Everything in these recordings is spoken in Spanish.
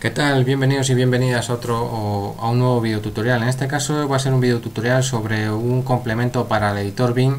¿Qué tal? Bienvenidos y bienvenidas a otro a un nuevo video tutorial. En este caso va a ser un video tutorial sobre un complemento para el editor BIM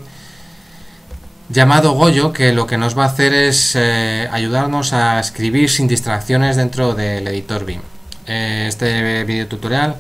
llamado Goyo que lo que nos va a hacer es eh, ayudarnos a escribir sin distracciones dentro del editor BIM. Eh, este video tutorial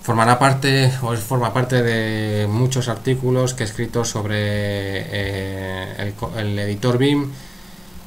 formará parte o forma parte de muchos artículos que he escrito sobre eh, el, editor BIM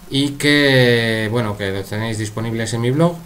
y que bueno que tenéis disponibles en mi blog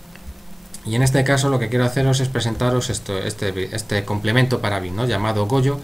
y en este caso lo que quiero haceros es presentaros esto, este, este complemento para BIM ¿no? llamado Goyo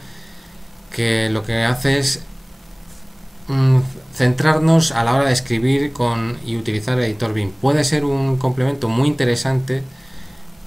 que lo que hace es mm, centrarnos a la hora de escribir con y utilizar el editor BIM puede ser un complemento muy interesante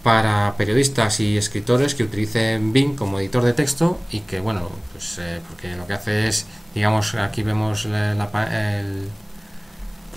para periodistas y escritores que utilicen BIM como editor de texto y que, bueno, pues eh, porque lo que hace es, digamos, aquí vemos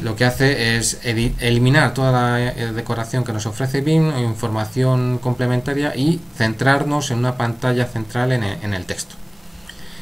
lo que hace es eliminar toda la eh, decoración que nos ofrece BIM, información complementaria y centrarnos en una pantalla central en el, texto.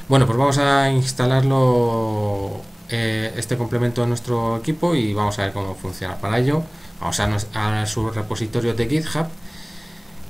Bueno, pues vamos a instalarlo eh, este complemento en nuestro equipo y vamos a ver cómo funciona. Para ello, vamos a, a su repositorio de GitHub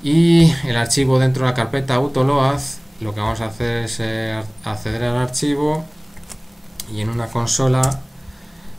y el archivo dentro de la carpeta autoload lo que vamos a hacer es eh, acceder al archivo y en una consola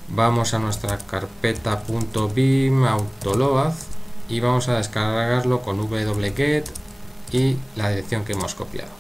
vamos a nuestra carpeta .bim autoload y vamos a descargarlo con wget y la dirección que hemos copiado.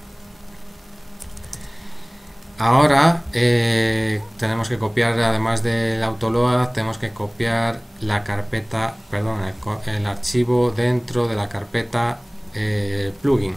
Ahora eh, tenemos que copiar, además del autoload, tenemos que copiar la carpeta, perdón, el, archivo dentro de la carpeta eh, plugin,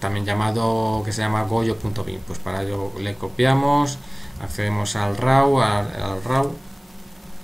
también llamado, que se llama goyo.bin. Pues para ello le copiamos, accedemos al RAW, al, RAW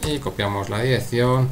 y copiamos la dirección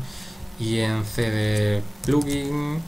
y en cd plugin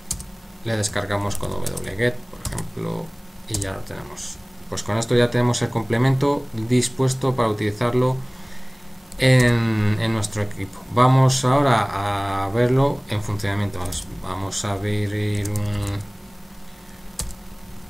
le descargamos con wget, por ejemplo, y ya lo tenemos. Pues con esto ya tenemos el complemento dispuesto para utilizarlo en, nuestro equipo. Vamos ahora a verlo en funcionamiento. Vamos, a abrir un,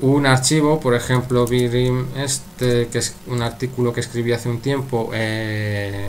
un archivo por ejemplo Birim este que es un artículo que escribí hace un tiempo eh,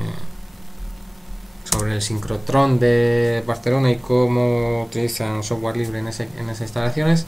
sobre el sincrotrón de Barcelona y cómo utilizan software libre en, en esas instalaciones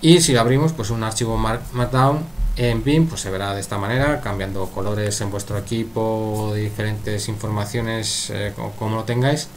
y si lo abrimos pues un archivo markdown en BIM pues se verá de esta manera, cambiando colores en vuestro equipo, diferentes informaciones eh, como, lo tengáis,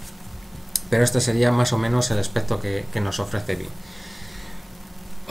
pero este sería más o menos el aspecto que, nos ofrece BIM.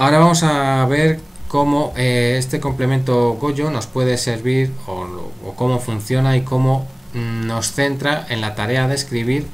Ahora vamos a ver cómo eh, este complemento Goyo nos puede servir o, cómo funciona y cómo nos centra en la tarea de escribir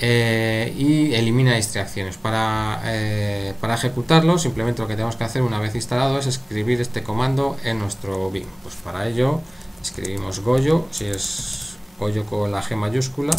eh, y elimina distracciones. Para, eh, para ejecutarlo, simplemente lo que tenemos que hacer una vez instalado es escribir este comando en nuestro BIM. Pues para ello escribimos Goyo, si es Goyo con la G mayúscula,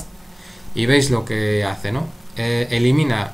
y veis lo que hace, ¿no? Elimina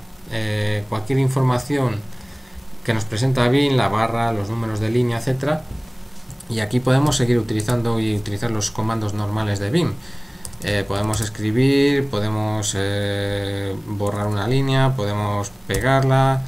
cualquier información que nos presenta BIM, la barra, los números de línea, etcétera, y aquí podemos seguir utilizando y utilizar los comandos normales de BIM. Eh, podemos escribir, podemos eh, borrar una línea, podemos pegarla,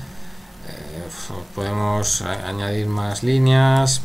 eh, podemos añadir más líneas,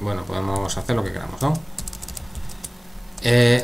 bueno, podemos hacer lo que queramos, ¿no?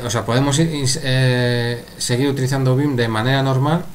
o sea, podemos seguir utilizando BIM de manera normal,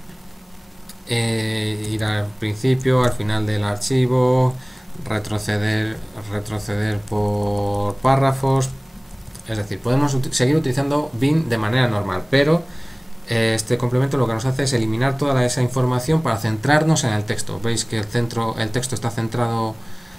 ir al principio, al final del archivo, retroceder, retroceder por párrafos, es decir, podemos seguir utilizando BIM de manera normal, pero eh, este complemento lo que nos hace es eliminar toda esa información para centrarnos en el texto. Veis que el, centro, el texto está centrado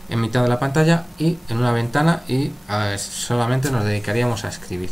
en mitad de la pantalla y en una ventana y solamente nos dedicaríamos a escribir.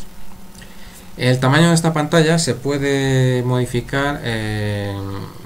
El tamaño de esta pantalla se puede modificar, eh,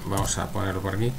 vamos a ponerlo por aquí,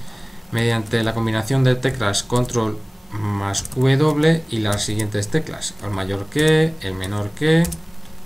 mediante la combinación de teclas control más W y las siguientes teclas, el mayor que, el menor que,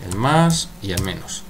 el más y el menos.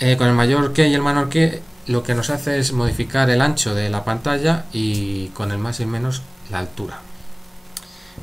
Eh, con el mayor que y el menor que lo que nos hace es modificar el ancho de la pantalla y con el más y el menos la altura.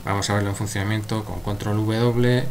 Vamos a verlo en funcionamiento con control W,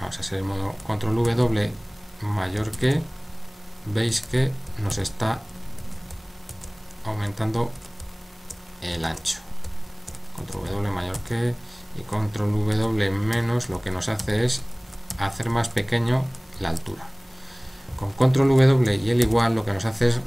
vamos a hacer el modo control W mayor que, veis que nos está aumentando el ancho. Control W mayor que y control W menos lo que nos hace es hacer más pequeño la altura. Con control W y el igual lo que nos hace es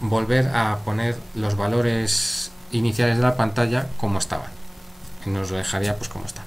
volver a poner los valores iniciales de la pantalla como estaban. Nos dejaría pues como está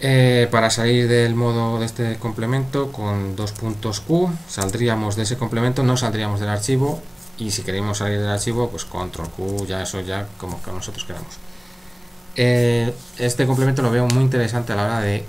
eh, para salir del modo de este complemento con dos puntos Q saldríamos de ese complemento, no saldríamos del archivo y si queremos salir del archivo pues control Q, ya eso ya como que nosotros queramos eh, este complemento lo veo muy interesante a la hora de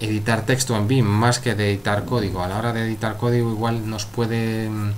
editar texto en BIM más que de editar código. A la hora de editar código igual nos puede mm,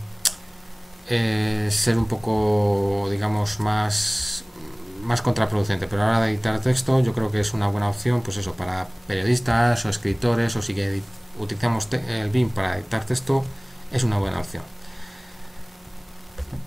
eh, ser un poco, digamos, más, más contraproducente, pero a la hora de editar texto yo creo que es una buena opción, pues eso, para periodistas o escritores o si que utilizamos el BIM para editar texto, es una buena opción.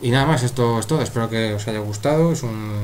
Y nada más, esto es todo, espero que os haya gustado, es un,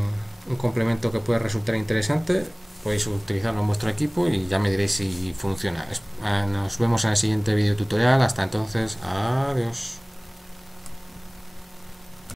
un complemento que puede resultar interesante podéis utilizarlo en vuestro equipo y ya me diréis si funciona. Eh, nos vemos en el siguiente video tutorial. Hasta entonces, adiós.